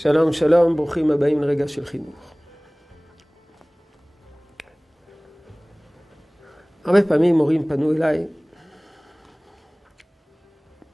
שלום, שלום, ברוכים הבאים לרגע של חינוך. הרבה פעמים מורים פנו אליי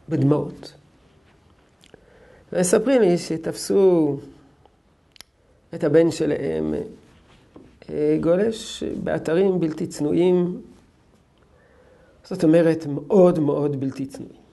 בדמעות. ומספרים לי שתפסו את הבן שלהם אה, גולש באתרים בלתי צנועים, זאת אומרת מאוד מאוד בלתי צנועים.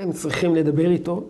והם צריכים לדבר איתו,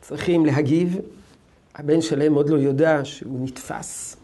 צריכים להגיב. הבן שלהם עוד לא יודע שהוא נתפס,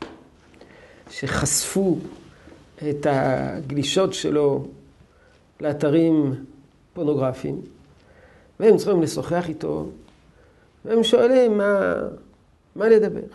שחשפו את הגלישות שלו לאתרים פורנוגרפיים, והם צריכים לשוחח איתו, והם שואלים מה, מה לדבר.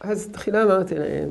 אז תחילה אמרתי להם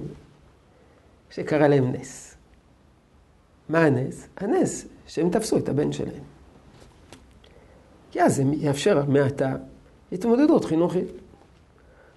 שקרה להם נס. מה הנס? הנס שהם תפסו את הבן שלהם. כי אז זה יאפשר מעתה התמודדות חינוכית.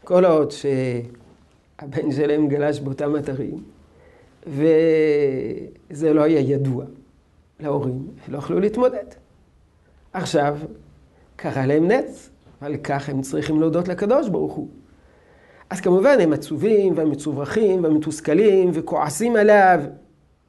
כל עוד שהבן שלהם גלש באותם אתרים, וזה לא היה ידוע להורים, לא יכלו להתמודד. עכשיו, קרה להם נץ, ועל כך הם צריכים להודות לקדוש ברוך הוא. אז כמובן הם עצובים ומצוברחים ומתוסכלים וכועסים עליו,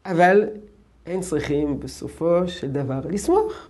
אבל הם צריכים בסופו של דבר לשמוח.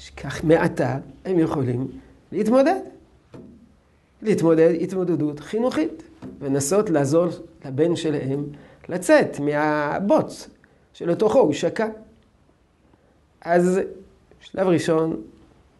שכך מעתה הם יכולים להתמודד. להתמודד התמודדות חינוכית, ולנסות לעזור לבן שלהם לצאת מהבוץ שלתוכו הוא שקע. אז שלב ראשון,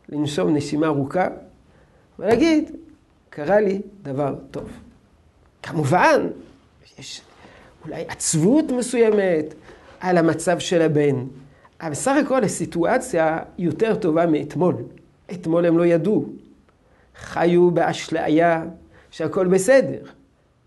לנשום נשימה ארוכה ולהגיד, קרה לי דבר טוב. כמובן, יש אולי עצבות מסוימת על המצב של הבן, אבל בסך הכל הסיטואציה יותר טובה מאתמול. אתמול הם לא ידעו. חיו באשליה שהכל בסדר.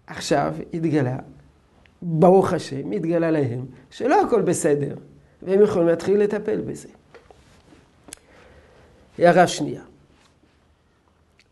עכשיו התגלה, ברוך השם, התגלה להם שלא הכל בסדר, והם יכולים להתחיל לטפל בזה. הערה שנייה.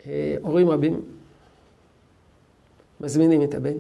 אה, הורים רבים מזמינים את הבן.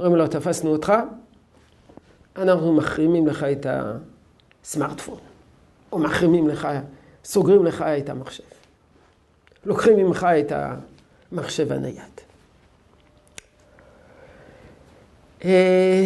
אומרים לו, תפסנו אותך, אנחנו מחרימים לך את הסמארטפון, או מחרימים לך, סוגרים לך את המחשב. לוקחים ממך את המחשב הנייד. אה,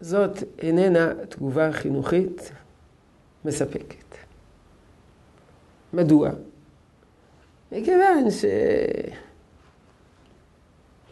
זאת איננה תגובה חינוכית מספקת. מדוע? מכיוון ש...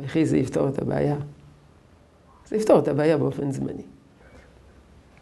וכי זה יפתור את הבעיה. זה יפתור את הבעיה באופן זמני.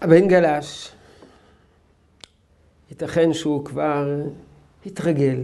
הבן גלש, ייתכן שהוא כבר התרגל.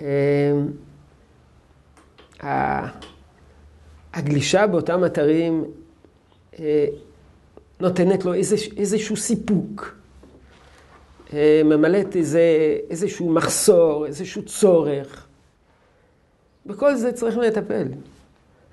אמ, הגלישה באותם אתרים אה, נותנת לו איזשהו סיפוק. אה, ממלאת איזה, איזשהו מחסור, איזשהו צורך. בכל זה צריכים לטפל.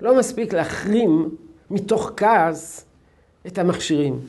לא מספיק להחרים מתוך כעס את המכשירים.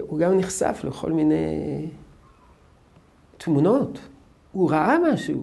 הוא גם נחשף לכל מיני תמונות. הוא ראה משהו.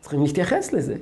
צריכים להתייחס לזה.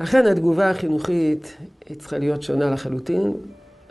לכן התגובה החינוכית היא צריכה להיות שונה לחלוטין,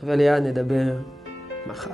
ועליה נדבר מחר.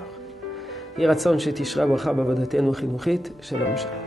יהי רצון שתשרה ברכה בעבודתנו החינוכית. שלום שלום.